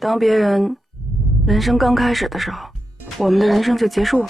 当别人人生刚开始的时候，我们的人生就结束了。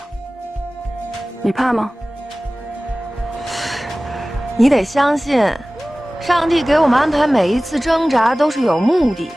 你怕吗？你得相信，上帝给我们安排每一次挣扎都是有目的的。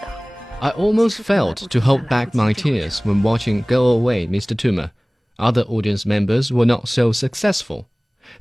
I almost failed to hold back my tears when watching Go Away, Mr. Toomer. Other audience members were not so successful.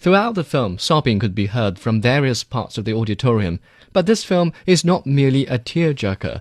Throughout the film, sobbing could be heard from various parts of the auditorium, but this film is not merely a tearjerker.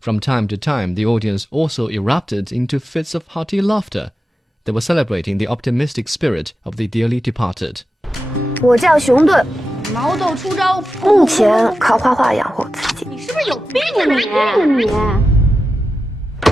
From time to time, the audience also erupted into fits of hearty laughter. They were celebrating the optimistic spirit of the dearly departed. 我叫熊顿，毛豆出招，目前靠画画养活自己。你是不是有病啊你？你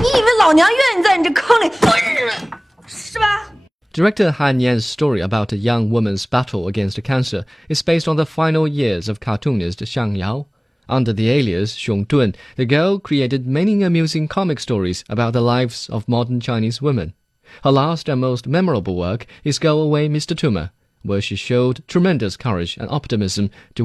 你以为老娘愿意在你这坑里蹲着，是吧？ Director Han Yan's story about a young woman's battle against cancer is based on the final years of cartoonist Xiang Yao. Under the alias Xiong Dun, the girl created many amusing comic stories about the lives of modern Chinese women. Her last and most memorable work is Go Away, Mr. Tumor," where she showed tremendous courage and optimism to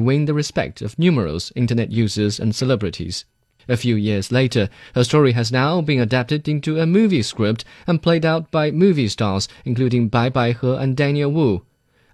win the respect of numerous internet users and celebrities. A few years later, her story has now been adapted into a movie script and played out by movie stars including Bai Bai He and Daniel Wu.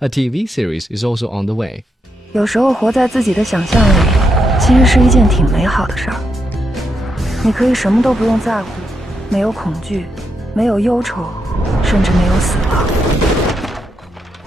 A TV series is also on the way. 有时候活在自己的想象里。其实是一件挺美好的事儿。你可以什么都不用在乎，没有恐惧，没有忧愁，甚至没有死亡。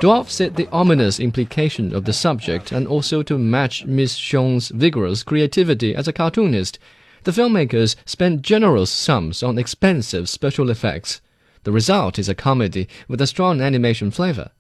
To offset the ominous implication of the subject and also to match Miss Xiong's vigorous creativity as a cartoonist, the filmmakers spent generous sums on expensive special effects. The result is a comedy with a strong animation flavor.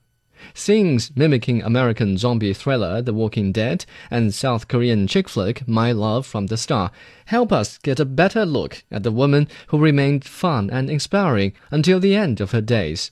Scenes mimicking American zombie thriller The Walking Dead and South Korean chick flick My Love from the Star help us get a better look at the woman who remained fun and inspiring until the end of her days.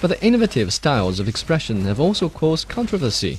But the innovative styles of expression have also caused controversy.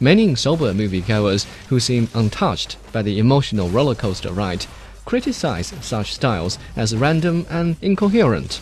Many sober moviegoers who seem untouched by the emotional roller coaster ride criticize such styles as random and incoherent.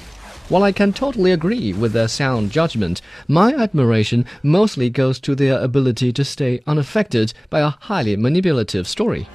While I can totally agree with their sound judgment, my admiration mostly goes to their ability to stay unaffected by a highly manipulative story.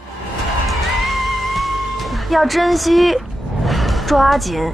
要珍惜，抓紧，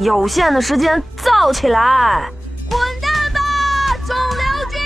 有限的时间造起来！滚蛋吧，肿瘤君！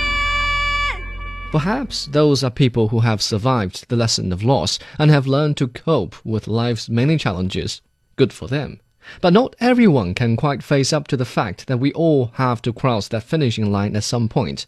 Perhaps those are people who have survived the lesson of loss and have learned to cope with life's many challenges. Good for them. But not everyone can quite face up to the fact that we all have to cross that finishing line at some point.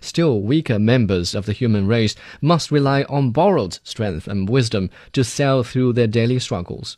Still weaker members of the human race must rely on borrowed strength and wisdom to sail through their daily struggles.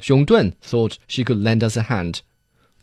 Xiong Dun thought she could lend us a hand.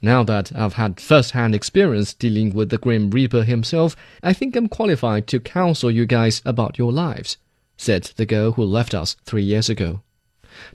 Now that I've had first-hand experience dealing with the Grim Reaper himself, I think I'm qualified to counsel you guys about your lives, said the girl who left us three years ago.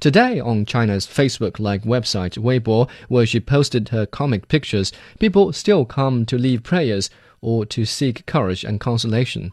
Today, on China's Facebook-like website Weibo, where she posted her comic pictures, people still come to leave prayers or to seek courage and consolation.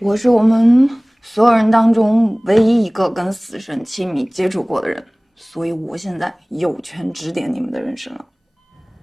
我是我们所有人当中唯一一个跟死神亲密接触过的人，所以我现在有权指点你们的人生了。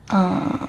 Uh, 嗯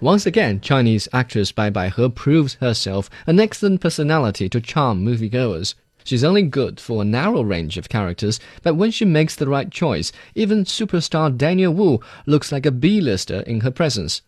，Once again, Chinese actress Bai Bai He proves herself an excellent personality to charm moviegoers. She's only good for a narrow range of characters, but when she makes the right choice, even superstar Daniel Wu looks like a B-lister in her presence.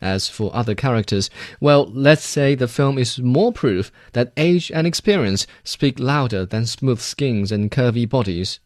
As for other characters, well, let's say the film is more proof that age and experience speak louder than smooth skins and curvy bodies.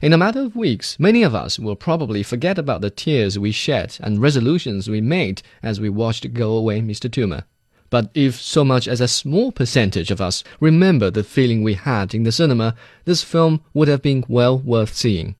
In a matter of weeks, many of us will probably forget about the tears we shed and resolutions we made as we watched Go Away, Mr. Tumor. But if so much as a small percentage of us remember the feeling we had in the cinema, this film would have been well worth seeing.